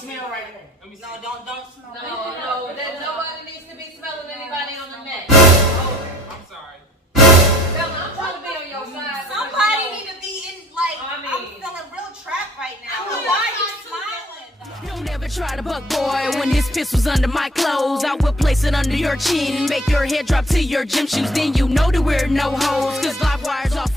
smell right there. Let me see. No, don't don't smell. No, that. no, that nobody needs to be smelling anybody on the neck. I'm sorry. Bella, I'm trying to be on your side. Somebody need to be in like. I I mean- am feeling real trapped right now. I mean, Why are you smiling? Don't ever try to buck boy when his pistol's under my clothes. I will place it under your chin, make your head drop to your gym shoes. Then you know that we're no hoes, cause live wires off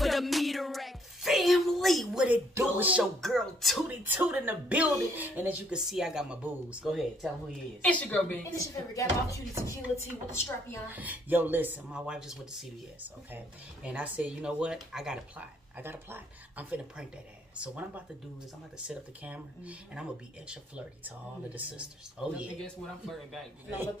of the meter rack. Family, what it do? It's your girl Tootie Toot in the building. And as you can see, I got my booze. Go ahead, tell them who he is. It's your girl, Ben. And it's your favorite guy, my cutie tequila tea with the strappy on. Yo, listen, my wife just went to CVS, okay? And I said, you know what? I got a plot. I got a plot. I'm finna prank that ass. So what I'm about to do is I'm about to set up the camera and I'm gonna be extra flirty to all of the sisters. Oh And yeah. guess what? I'm flirting back. I'm about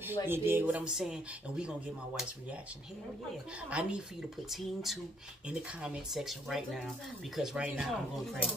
to be like You this. dig what I'm saying? And we gonna get my wife's reaction. Hell yeah. I need for you to put Team Toot in the comment section right now because right now I'm going crazy.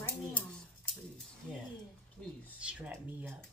Please, Yeah. please. Strap me up.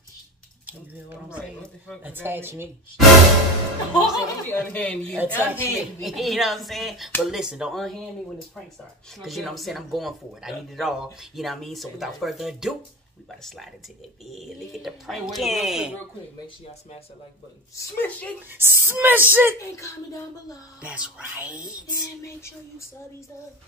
You hear what I'm Right, saying? what the fuck does Attach that me. Let me unhand you. Attach me. You know what I'm saying? But listen, don't unhand me when this prank starts. Because you know what I'm saying? I'm going for it. I need it all. You know what I mean? So without further ado, we about to slide into that bed. Look at the Hey, wait, real quick, real quick. Make sure y'all smash that like button. Smash it. Smash it. And comment down below. That's right. And make sure you subbies up.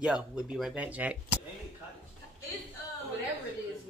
Yo, we'll be right back, Jack. It's uh, Whatever it is,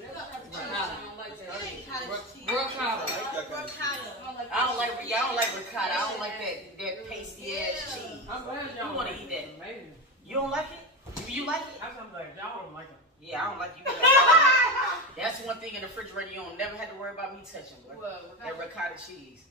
cottage cheese. Ricotta. Ricotta. I don't like y'all don't like ricotta. I don't like that that pasty ass cheese. I'm glad You y'all wanna eat that? Maybe. You don't like it? Do you like it? That's something like y'all don't like it. Yeah, I don't like you. That's one thing in the refrigerator you don't never have to worry about me touching. Bro. Well, That ricotta cheese.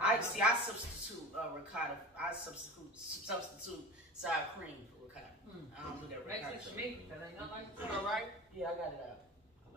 I see. I substitute uh, ricotta. I substitute substitute sour cream for ricotta. I don't do that Makes ricotta. sense to me, because ain't nothing like it. All right. Yeah, I got it out.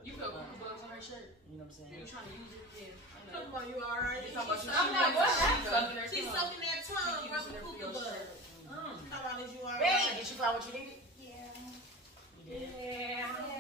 You put cookie bugs on her shirt. You know what I'm saying? You saying? trying to use it Yeah. Come on, you alright? I'm like, what? She's sucking her She's sucking that tongue, Keep rubbing using her for cookie your bugs. shirt. Mm. Come on, is you Hey, alright? did you find what you needed? Yeah. Yeah. did.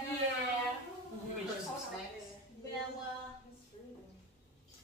Yeah. You get you some snacks. Bella.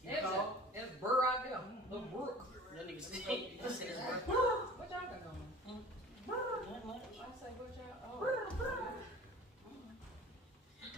It's, a, it's burr out there. Little brook. That nigga said- he said it's worth- What y'all got going? Not much. I say, what y'all? Oh.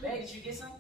Babe, did you get some?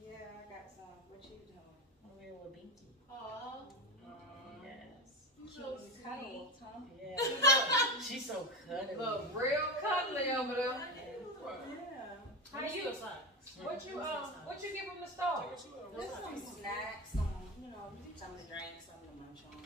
Yeah, I got some. What you doing? Over here with Binky. Aw. Yes. So sweet. Yeah. She's so cuddly. Look, real cuddly over there. Yeah. How you? What you um? What you give from the store? Just some snacks, some, you know, something to drink, something to munch on.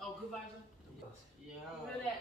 Oh, good vibes. Yeah. Look at that.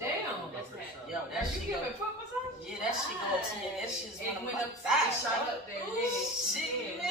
Damn. That's that. Yo, that That you shit go. giving foot massage? Yeah, that shit go up to your. That shit's It went my up. It thighs. shot up there. didn't it? Shit, Yeah.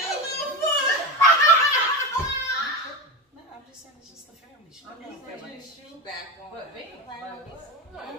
man, I'm just saying it's just a family. She don't care about that. shoe back on. But man, Like, like,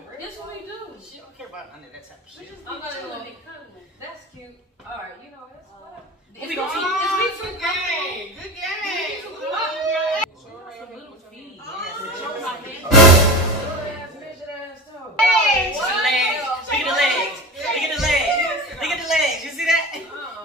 what? this what we do. She don't care about none of that type of shit. I'm gonna let it come. That's cute. All right, you know that's uh, whatever. We gonna Is feed- me too Good game. Good game. Some little feet. Show my hand. Little ass, midget ass toe.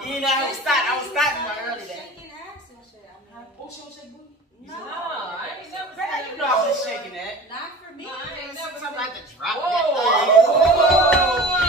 You know, I was starting. I was starting my early day. Shaking ass and shit. I mean, Oh, she don't shake booty. No, I ain't never Girl, you know I was shaking that. not for me. I ain't never Sometimes I seen have to drop Whoa. that. Whoa.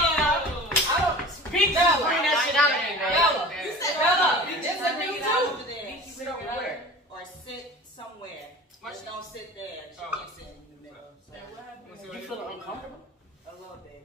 I don't speak to bring that shit out of me, man. Bella. You said Bella, you this a bring new too. Sit over where? Or sit somewhere. Just she- don't sit there. She Oh. can't sit in the middle. You feeling uncomfortable? A little bit.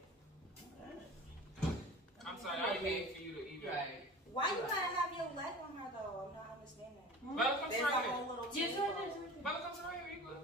I'm sorry. I didn't mean for you to even. Right. Why you gotta have your leg on her though? I'm not understanding. Bella, come There's right a here. whole little Yes, table. right there, right there. Bella, come right here. You good?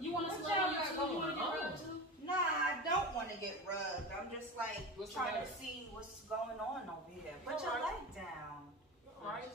You want to What slide y'all on got too? You going want to get on? rubbed too? Nah, I don't want to get rubbed. I'm just like What's the trying to see what's going on over here. Put your leg down. Right.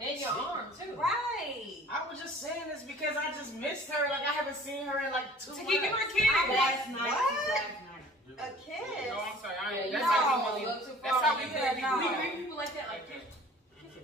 And your arm too. Right. I was just saying this because I just missed her. Like I haven't seen her in like two To keep months. my kid. Last night. What? Last night. A kiss. No, I'm sorry. I ain't. you That's know how we a do little too That's how we Yeah, no. We people like that, like this.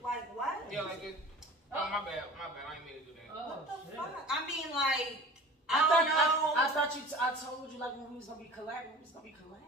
Like what? Yeah, like this. Oh. oh, my bad. My bad. I ain't mean to do that. Oh, What the shit. fuck? I mean, like, I I thought don't know. I, I thought you. T- I told you like when we was gonna be collabing, we was gonna be collabing.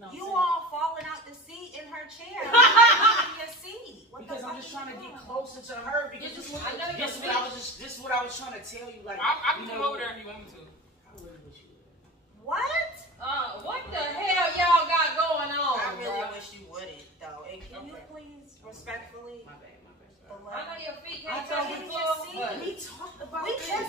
Like you know. You all falling out the seat in her chair. in your seat. What Because I'm just trying to get closer to her. Because You this, just- I know this you're what I was just. This is what I was trying to tell you. Like I, I you can know, come over there if you want me to. I really wish you would. What? Uh, what the hell y'all got going on? I really bruh? wish you wouldn't, though. And Can you please respectfully? My bad, my bad. I know left? your feet can't thought touch we the just floor, see but- We talked about We this. just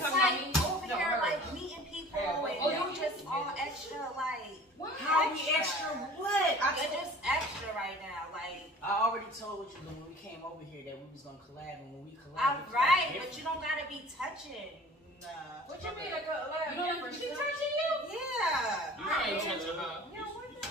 like over No, here her. like meeting people Yeah, but- and oh, you're you- just all extra like. How we extra what? I, You're told- just extra right now, like. I already told you when we came over here that we was gonna collab, and when we collab, All we collab right, but you don't gotta be touching. Nah. What you mean a cut? You don't- She touching you? Yeah. I ain't touching her. Yeah, what the-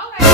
Okay.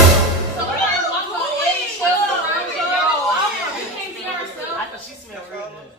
So we gotta walk on eggshells around here. You can't be ourselves. I thought she smelled real good.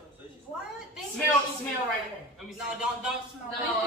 What? Smell, smell right here. let me see. No, don't don't smell. No,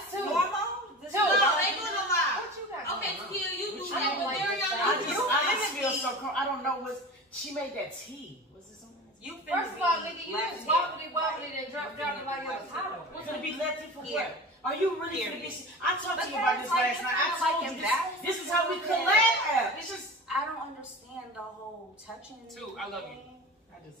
Com- I know what she made that tea. Was it something? You First of all, be nigga, you left just wobbly wobbly and drop drop it like it was hot. What's gonna be lefty for Here. what? Are you really Here. gonna be? I talked to you about this like- last night. I told like you this. This is how we to collab. It's just. I don't understand the whole touching. Toot, I love you. thing. I just.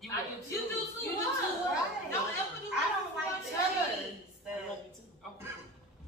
You I will. do you do too. You do too. Right. Don't ever do I don't for like each the other. cheese. I love you too. Okay.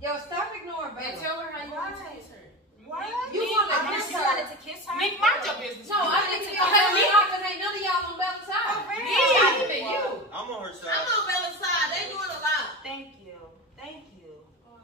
Yo, stop ignoring And Bella. tell her how you want to Right. taste her. what? You want to I kiss just her? Wanted to. Nick, mind your business. No, I think y'all have me because ain't none of y'all on Bella's side. Oh, really? Not even you. I'm on her side. I'm side. on Bella's side. They doing a lot. Thank you. Thank you.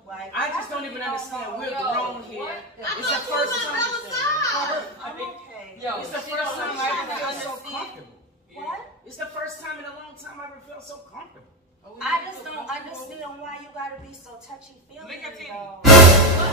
Like, I just don't even understand. know. We're grown here. what? I It's the first on time. Bella's side. I'm okay. Yo, It's the first time I ever understand. felt so comfortable. What? It's the first time in a long time I ever felt so comfortable. Oh, I just don't understand why you gotta be so touchy feely. Lick her titty. though.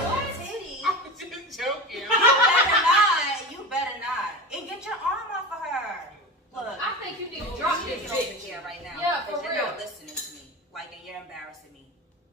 What titty? I'm just joking. You better not. You better not. And get your arm off of her. Look. I think you need to drop you this get over bitch. here right now. Yeah, because for you're real. not listening to me. Like, and you're embarrassing me.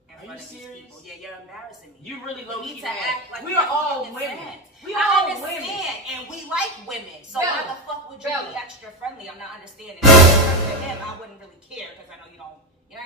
In Are front you of these serious? people. Yeah, you're embarrassing me. You really You low need key to act like We are all women. sense. We I are all women. and we like women. So Bella. why the fuck would you Bella. be extra friendly? I'm not understanding.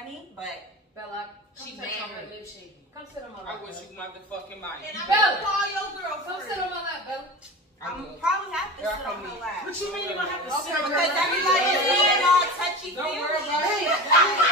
Don't. You know what I mean? But Bella, She come sit on her my lap. lip shaking. Come sit on my lap. I lap. wish Bella. you motherfucking might. And I Bella. better call your girl. Come sit on my lap, Bella. I I'm will. probably have to sit on come her lap. What you mean you don't have to Okay, sit on Because everybody's lap? being all touchy Don't feely. worry about it.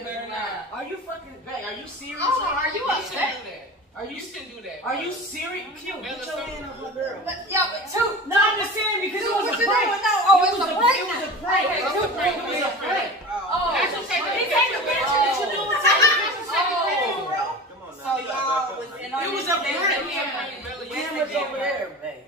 You better not. Are you fucking? Hey, are you serious? Hold on, are you You shouldn't upset? do that. Are you? You shouldn't do that. Are you serious? Q, Bella, get your hand off my girl. But, yeah, but two. No, I'm just saying because it was a prank. doing now? Oh, It was a a- prank it was a prank. It was a prank. prank. It was a prank. Oh, That's okay. He take a picture. What you doing? Take a picture. Take a picture, bro. Come on now. So you gotta y'all back was up in now. on It was this a thing. prank. Bella, you, Camera's over there, babe.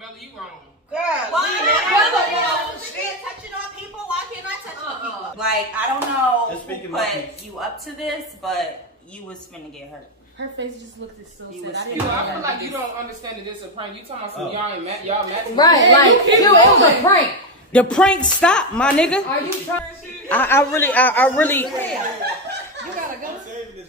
Bella, you wrong. God, Why leave not? it. Bella, Shit, touching on people. Why can't I touch on people? Like I don't know Just who speaking my put you up to this, but you was finna get hurt. Her face just looked so You sad. was I You, didn't know I feel her like you don't understand that this is a prank. You talking about some Oh. y'all ain't mad, y'all mad. Right, like, dude, it was a prank. The prank stopped, my nigga. Are you trying? I, I really, I, I really, You gotta go. I'm saving this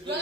video.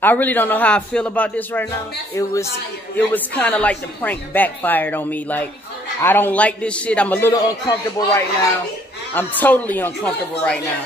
I really don't know how I feel about this right now. It was, it was kind of like the prank backfired on me. Like, I don't like this shit. I'm a little uncomfortable right now. I'm totally uncomfortable right now.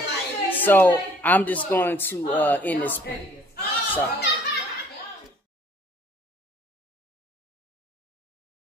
So I'm just going to uh, end this. So.